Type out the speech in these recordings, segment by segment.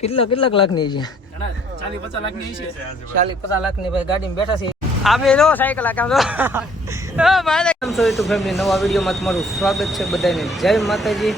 કેટલા કેટલાક લાખની છે ચાલી પચાસ લાખની છે? પચાસ લાખની ભાઈ ગાડીમાં બેઠા છે. અમે જો સાયકલ આ કામ જો કેમ છો યુટ્યુબ ફેમિલી નવા વિડીયોમાં તમારું સ્વાગત છે બધાને. જય માતાજી.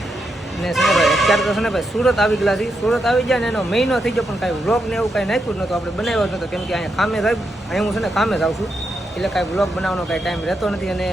ને છે ભાઈ, અત્યારે તો છે ભાઈ સુરત આવી ગયેલા છે સુરત આવી જાય ને એનો મહિનો થઈ ગયો, પણ કાંઈ વ્લોગ ને એવું કાંઈ નાખ્યું જ નહોતું. આપણે બનાવ્યો જ નહોતો, કેમ કે અહીંયા કામે સાહેબ અહીંયા હું છે ને કામે જ આવું છું. એટલે કાંઈ વ્લોગ બનાવવાનો કાંઈ ટાઈમ રહેતો નથી અને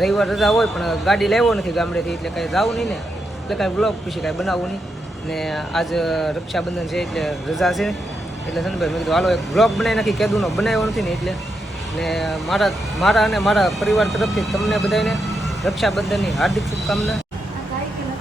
રવિવાર રજા હોય, પણ ગાડી લાવ્યો નથી ગામડેથી, એટલે કાંઈ જાવું નહીં ને. એટલે કાંઈ વ્લોગ પછી કાંઈ બનાવવું નહીં. ને આજ રક્ષાબંધન છે, એટલે રજા છે. એટલે છે ને ભાઈ મેં કીધું, હાલો, એક બ્લોગ બનાવી નાખી. કેદુનો બનાવ્યો નથી ને એટલે. ને મારા મારા અને મારા પરિવાર તરફથી તમને બધાને રક્ષાબંધનની હાર્દિક શુભકામના.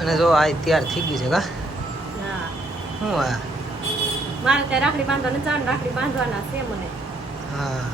અને જો આ તૈયાર થઈ ગઈ છે કા? શું આ? મારે ત્યાં રાખડી બાંધવાના ચાર રાખડી બાંધવાના છે મને. હા.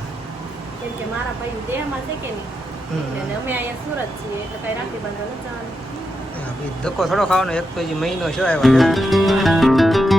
કેમ કે મારા ભાઈ દેહમાં છે કે નહીં. અમે અહીંયા સુરત છીએ એટલે કઈ રાખડી બાંધવાના ચાર હા, ભાઈ ધક્કો થોડો ખાવાનો એક તો હજી મહિનો છે આવ્યો.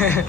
નહીં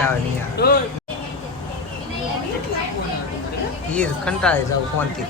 આવે ફોનથી જ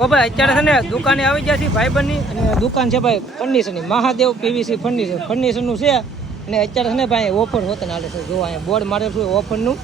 ભાઈ અત્યારે છે ને દુકાને આવી ગયા છે ભાઈબંધની અને દુકાન છે ભાઈ ફર્નિચરની મહાદેવ પીવીસી ફર્નિચર ફર્નિચરનું છે અને અત્યારે છે ને ભાઈ ઓફર હોતને હાલે છે જો અહીંયા બોર્ડ મારે છે ઓફરનું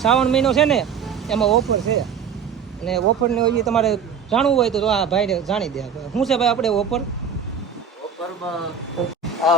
શ્રાવણ મહિનો છે ને એમાં ઓફર છે અને ઓફરની હોય તમારે જાણવું હોય તો આ ભાઈને જાણી દે શું છે ભાઈ આપણે ઓફર આ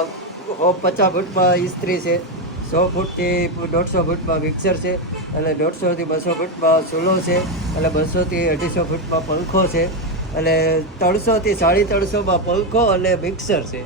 હો પચાસ ફૂટમાં ઇસ્ત્રી છે. સો ફૂટથી દોઢસો ફૂટમાં મિક્સર છે અને દોઢસોથી બસો ફૂટમાં ચૂલો છે અને બસોથી અઢીસો ફૂટમાં પંખો છે અને ત્રણસોથી સાડી ત્રણસોમાં પંખો અને મિક્સર છે.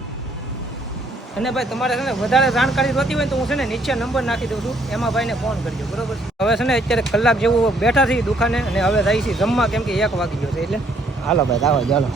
અને ભાઈ તમારે છે ને વધારે જાણકારી જોતી હોય તો હું છે ને નીચે નંબર નાખી દઉં છું. એમાં ભાઈને ફોન કરજો બરોબર હવે છે ને અત્યારે કલાક જેવું બેઠા છીએ દુકાને અને હવે જાય છે જમવા કેમ કે એક વાગી ગયો છે એટલે. હાલો ભાઈ આવો ચાલો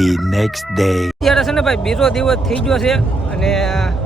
the નેક્સ્ટ ડે અત્યારે છે ને ભાઈ બીજો દિવસ થઈ ગયો છે અને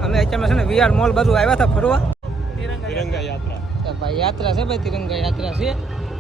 અમે અત્યારે છે ને વીઆર મોલ બાજુ આવ્યા હતા ફરવા. તિરંગા યાત્રા. ભાઈ યાત્રા છે ભાઈ તિરંગા યાત્રા છે.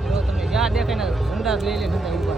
જો તમને જ્યાં દેખાય ને સંદાસ લઈ લે બધા ઉપર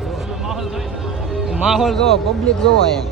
માહોલ જોવો પબ્લિક જોવો એમ.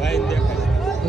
દેખાય.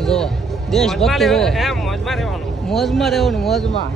જોવો દેશભક્તિ જોવો. મોજમાં રહેવાનું. મોજમાં રહેવાનું મોજમાં.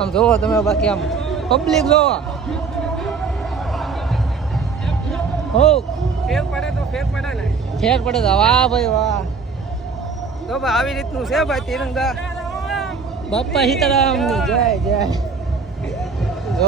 આમ જોવો તમે બાકી આમ. પબ્લિક જોવો. હો ફેર પડે તો ફેર પડે ને ફેર પડે તો વાહ ભાઈ વાહ તો ભાઈ આવી રીતનું છે ભાઈ તિરંગા બાપા સીતારામ જય જય જો.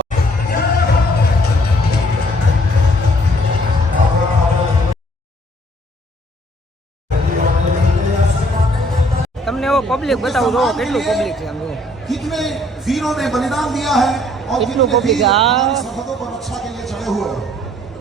તમને એવો પબ્લિક બતાવું જો કેટલું પબ્લિક છે આમ જો कितने वीरों ने बलिदान दिया है और कितनों कितने को भी वीर जा- हमारी सरहदों पर रक्षा के लिए चढ़े हुए हैं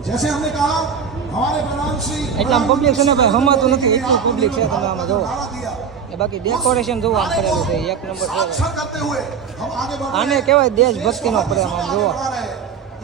जैसे हमने कहा हमारे प्रधान श्री એટલે આમ પબ્લિક છે ને ભાઈ હમાતું નથી એટલું પબ્લિક છે તમે આમાં જોવો नारा दिया એ બાકી ડેકોરેશન જોવા આમ કરેલું છે એક નંબર છે अक्षर करते हुए हम आगे बढ़ रहे આને हैं। કહેવાય દેશભક્તિનો પ્રેમ આમ જોવો बढ़ा रहे हैं।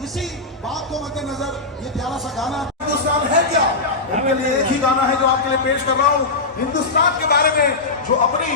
इसी बात को मद्देनजर ये प्यारा सा गाना हिंदुस्तान है क्या उनके लिए एक ही गाना है जो आपके लिए पेश कर रहा हूँ हिंदुस्तान के बारे में जो अपनी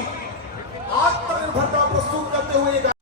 आत्मनिर्भरता प्रस्तुत करते हुए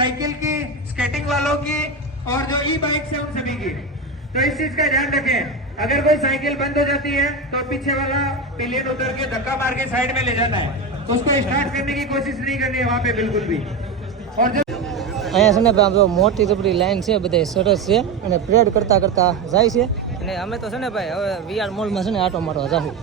साइकिल की स्केटिंग वालों की और जो ई बाइक्स है उन सभी की तो इस चीज का ध्यान रखें अगर कोई साइकिल बंद हो जाती है तो पीछे वाला पिलियन उतर के धक्का मार के साइड में ले जाना है उसको स्टार्ट करने की कोशिश नहीं करनी है वहाँ पे बिल्कुल भी और जो અહીંયા છે ને ભાઈ આમ જો મોટી જબરી લાઈન છે બધી સરસ છે અને પ્રેડ કરતા કરતા જાય છે અને અમે તો છે ને ભાઈ હવે વીઆર મોલમાં છે ને આટો મારવા જાઉં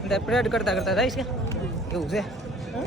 અને પ્રેડ કરતા કરતા જાય છે એવું છે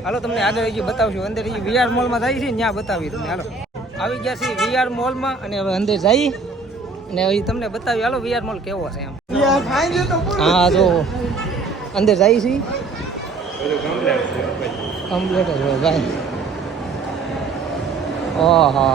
હાલો તમને આગળ હજી બતાવશું. અંદર હજી વીઆર મોલમાં જાય છે ત્યાં બતાવી તમને. હાલો. આવી ગયા છે વીઆર મોલમાં અને હવે અંદર જઈ અને હવે તમને બતાવી હાલો વીઆર મોલ કેવો છે એમ. હા જો. અંદર જાય છે. કમ્પ્લેટ જ હોય ભાઈ. ઓહો.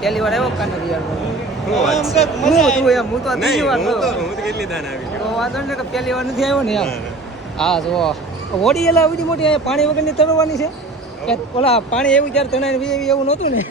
પહેલી વાર આવ્યો કાને વીઆર મોલ હું તું તો વાર વાંધો નહીં કે પહેલી વાર નથી આવ્યો ને હા જો હોડી એલા આવી મોટી પાણી વગરની તરવાની છે. કે ઓલા પાણી એવું ત્યારે તણાઈને વી એવી એવું નહોતું ને.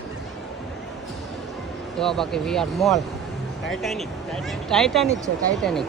તો બાકી વી આર મોલ. ટાઇટાનિક છે ટાઇટાનિક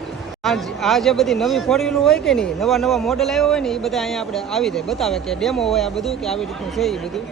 આ જે બધી નવી ફોર વ્હીલર હોય કે નહીં નવા નવા મોડેલ આવ્યો હોય ને એ બધા અહીંયા આપણે આવી જાય બતાવે કે ડેમો હોય આ બધું કે આવી રીતનું છે એ બધું.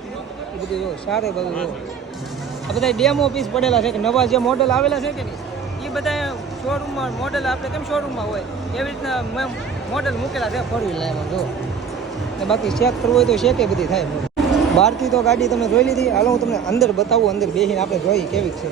એ બધું જો સારું બધું જો. આ બધા ડેમો પીસ પડેલા છે કે નવા જે મોડેલ આવેલા છે કે નહીં એ બધા શોરૂમમાં મોડેલ આપણે કેમ શોરૂમમાં હોય? એવી રીતના મોડેલ મૂકેલા છે, ફોર વ્હીલ એમાં જો. ને બાકી ચેક કરવું હોય તો શેકે બધી થાય બહારથી તો ગાડી તમે જોઈ લીધી. હાલો, હું તમને અંદર બતાવું, અંદર બેસીને આપણે જોઈ કેવી છે.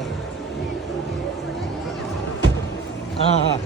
હા હા.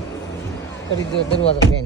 કરી દો દરવાજો બેન.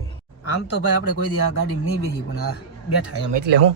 આમ તો ભાઈ આપણે કોઈ દી આ ગાડી નહીં બેસી પણ આ બેઠા એમ એટલે હું.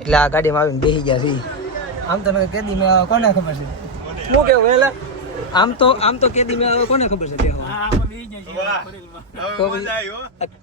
એટલે આ ગાડીમાં આવીને બેસી ગયા છીએ. આમ તો કેદી મેં, કોને ખબર છે? શું કેવું એટલે આમ તો આમ તો કેદી મેં, કોને ખબર છે?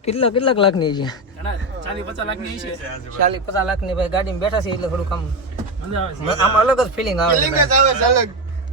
કેટલા કેટલાક લાખની છે? ચાલી પચાસ લાખની ભાઈ ગાડીમાં બેઠા છે એટલે થોડું કામ આમ અલગ જ ફિલિંગ આવે છે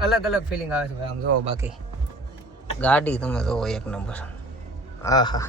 અલગ. અલગ ફિલિંગ આવે છે ભાઈ આમ જોવો બાકી. ગાડી તમે જોવો એક નંબર. હા હા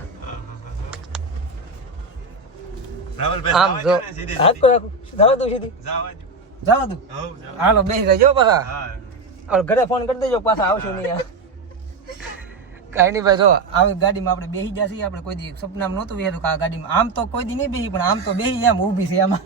આમ જો. હાકો રાખો. જાવ દઉં સીધી. જવા દઉં હાલો બેસી રહેજો પાછા. ઘરે ફોન કરી દેજો પાછા આવશે નહીં. કાંઈ નહીં ભાઈ જો આવી ગાડીમાં આપણે બેસી જશે આપણે કોઈ દી સપનામાં નહોતું બેહતું કે આ ગાડીમાં આમ તો કોઈ દી નહીં બેસી પણ આમ તો બેસી એમ ઊભી છે આમાં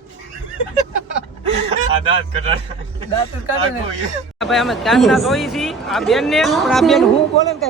હું બોલે છે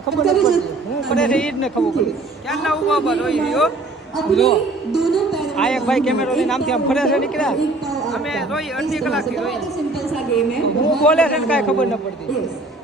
એ જ ને ખબર પડે આ એક ભાઈ કેમેરો છે નીકળ્યા અમે જોઈએ અડધી કલાક હું બોલે કાંઈ ખબર ન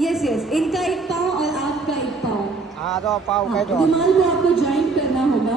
यस यस इनका एक पाँव और आपका एक पाँव। हाँ तो रुमाल को आपको ज्वाइन करना होगा।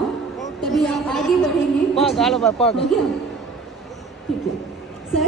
तभी आप आगे बढ़ेंगे। पग आलो भाई ठीक है। सर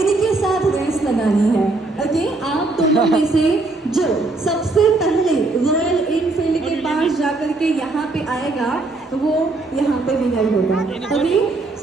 इनके साथ रेस लगानी है। ओके आप दोनों में से जो सबसे पहले रॉयल इनफील्ड के पास जाकर के यहाँ पे आएगा वो यहाँ पे विनर होगा। अभी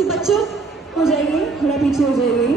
बच्चों हो जाइए थोड़ा पीछे हो जाइए।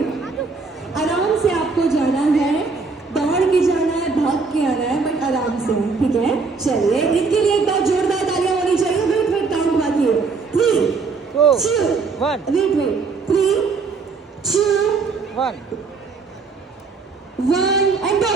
आराम से आपको जाना है। सिंह ठीक है? चलिए इनके लिए एक बार जोरदार तालियाँ होनी चाहिए। वेट वेट काउंट बाकी है। Three two one wait wait three two one one and go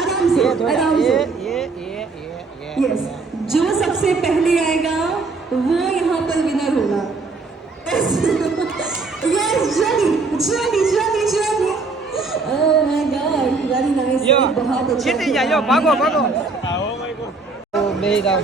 आराम से आराम से। यस जो सबसे पहले आएगा वो यहाँ पर विनर होगा। यस जल्दी जल्दी जल्दी જીતી જાય જો ભાગો ભાગો. બે દાવ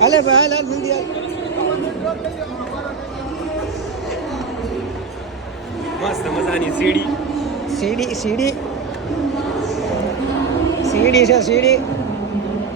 હાલે ભાઈ હાલ હાલ જલ્દી મસ્ત મજાની સીડી. સીડી સીડી. સીડી છે સીડી.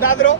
દાદરો.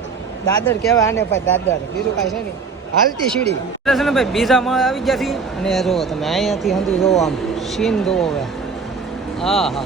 દાદર કહેવાય આને ભાઈ દાદર. બીજું કાંઈ છે ને હાલતી સીડી. ભાઈ બીજા માળ આવી ગયા અને જો તમે અહીંયાથી હંધી જોવો આમ સીન જોવો હવે. હા હા.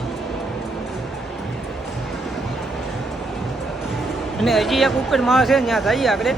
અને હજી એક ઉપર માળ છે ત્યાં જઈએ આગળ.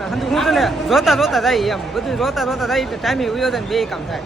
હું તને છે ને જોતા જોતા જાય એમ. બધું જોતા જોતા જાય તો ટાઈમે ઉયો જાય બે કામ થાય.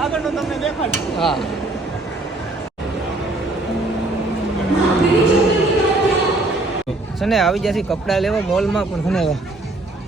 આગળનું તમને દેખાડ. હા. છે ને આવી જ્યાંથી કપડાં લેવા મોલમાં પણ છે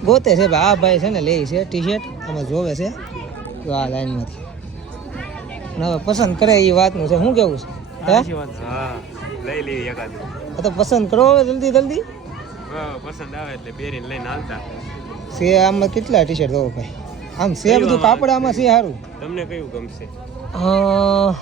ગોતે છે ભાઈ આ ભાઈ છે ને લે છે ટી શર્ટ અમે જોવે છે. તો આ લાઈનમાંથી. અને હવે પસંદ કરે એ વાતનું છે. શું કેવું છે? હા લઈ લેવી એકાદ તો પસંદ કરો હવે જલ્દી જલ્દી? પસંદ આવે એટલે પહેરીને લઈને હાલતા. છે આમાં કેટલા ટી શર્ટ દો ભાઈ? આમ છે બધું કાપડ આમાં છે સારું તમને કયું ગમશે? અ,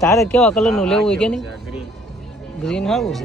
તારે કેવા કલરનું લેવું હોય કે નહીં ગ્રીન ગ્રીન સારું છે.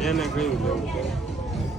એને કયું લેવું હા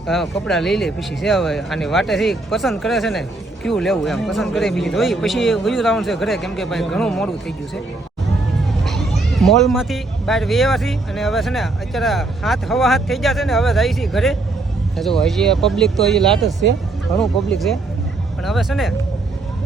કપડાં લઈ લે, પછી છે હવે આની વાટે છે પસંદ કરે છે ને, કયું લેવું એમ, પસંદ કરે બીજી જોઈ પછી ગયું રાઉન્ડ છે ઘરે, કેમ કે ભાઈ ઘણું મોડું થઈ ગયું છે. મોલમાંથી બહાર વેવા અને હવે છે ને અત્યારે હાથ, હવા હાથ થઈ ગયા છે ને, હવે જાય છે ઘરે. જો હજી પબ્લિક તો હજી લાટ જ છે, ઘણું પબ્લિક છે. પણ હવે છે ને,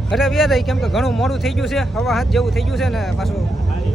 ઘરે વ્યા જાય કેમ કે ઘણું મોડું થઈ ગયું છે, હવા હાથ જેવું થઈ ગયું છે ને, પાછું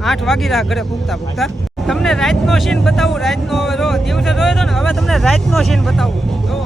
આઠ વાગી રહ્યા ઘરે પૂગતા પૂગતા તમને રાતનો સીન બતાવું, રાતનો દિવસે જોયો હતો ને, હવે તમને રાતનો સીન બતાવું. જો.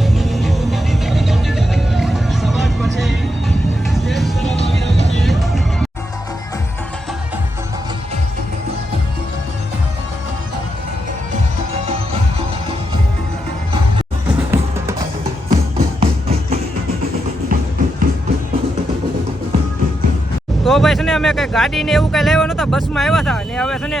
તો ભાઈ છે ને અમે કઈ ગાડી ને એવું કઈ લેવા નતા બસમાં આવ્યા હતા ને હવે છે ને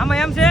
આમાં એમ છે,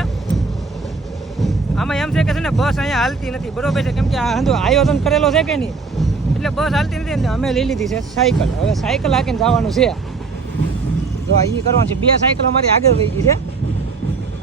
આમાં એમ છે કે છે ને બસ અહીંયા હાલતી નથી. બરોબર છે? કેમ કે આયોજન કરેલો છે કે નહીં? એટલે બસ હાલતી નથી ને અમે લઈ લીધી છે સાયકલ. હવે સાયકલ હાકીને જવાનું છે. જો ઈ કરવાનું છે. બે સાયકલ અમારી આગળ વહી ગઈ છે.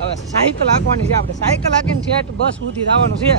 હવે સાયકલ હાંકવાની છે આપણે. સાયકલ હાકીને છેટ બસ સુધી જવાનું છે.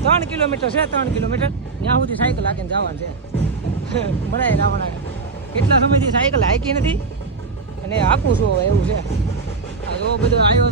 ત્રણ કિલોમીટર છે, ત્રણ કિલોમીટર. ત્યાં સુધી સાયકલ હાકીને જવાનું છે. મરાય જવાના કેટલા સમયથી સાયકલ હાકી નથી? અને આપું છું એવું છે. આ જો બધો આવ્યો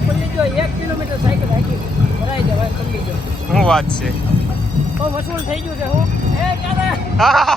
પલ્લી જો એક કિલોમીટર સાયકલ હાકી. ભરાઈ જવાય પલ્લી જો. શું વાત છે? બહુ વસૂલ થઈ ગયું છે હું. એ ક્યારે?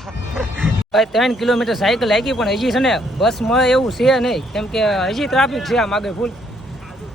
ભાઈ ત્રણ કિલોમીટર સાયકલ હાકી પણ હજી છે ને બસ મળે એવું છે નહીં. કેમ કે હજી ટ્રાફિક છે આમ આગળ ફૂલ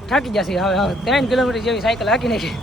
થાકી જશે. હવે હવે ત્રણ કિલોમીટર જેવી સાયકલ હાકી નાખી.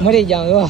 મરી જાવ જો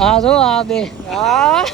આ જો આ બે. હા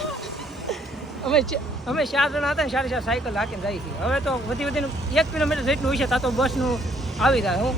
અમે અમે ચાર જણા હતા સારી ચાર સાયકલ હાકીને જાય છે. હવે તો વધી વધીને એક કિલોમીટર જેટલું છે ત્યાં તો બસનું આવી જાય હું.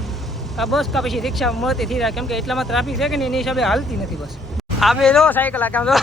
આ બસ કા પછી રિક્ષા મળતી થઈ જાય. કેમ કે એટલામાં ટ્રાફિક છે કે નહીં એની હિસાબે હાલતી નથી બસ. આ બે જો સાયકલ હાકે આમ જો.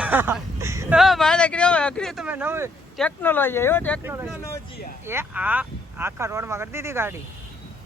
મારે કર્યો અઘરી તમે નવી ટેકનોલોજી હો ટેકનોલોજી એ આ આખા રોડમાં કરી દીધી ગાડી.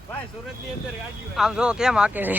ભાઈ સુરતની અંદર ગાડી આમ જો કેમ હાકે છે.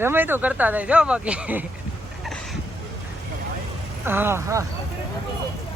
રમે તો કરતા થાય જો બાકી. હા હા.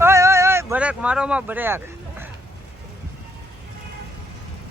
ઓય ઓય ઓય, બ્રેક મારો માં બ્રેક.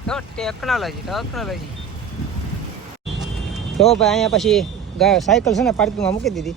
તો ટેકનોલોજી ટેકનોલોજી. તો ભાઈ, અહીંયા પછી ગાય સાયકલ છે ને પાર્કિંગમાં મૂકી દીધી.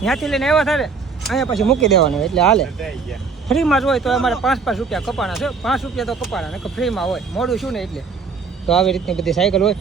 ત્યાંથી લઈને આવ્યા થાય અહીંયા પછી મૂકી દેવાનું, એટલે હાલે. ફ્રીમાં જ હોય તો અમારે પાંચ પાંચ રૂપિયા કપાણા છે. પાંચ રૂપિયા તો કપાણા ને ફ્રીમાં હોય. મોડું શું ને એટલે? તો આવી રીતની બધી સાયકલ હોય.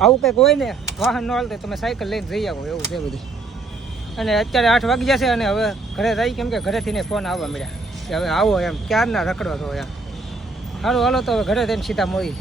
આવું કંઈક હોય ને, વાહન ન હાલતે તમે સાયકલ લઈને જઈ આવો, એવું છે બધું. અને અત્યારે આઠ વાગી જશે અને હવે ઘરે રહી કેમ કે ઘરેથી ને ફોન આવવા મળ્યા. કે હવે આવો એમ, ક્યારના રખડો તો એમ. સારું હાલો, તો હવે ઘરે થઈને સીધા મળી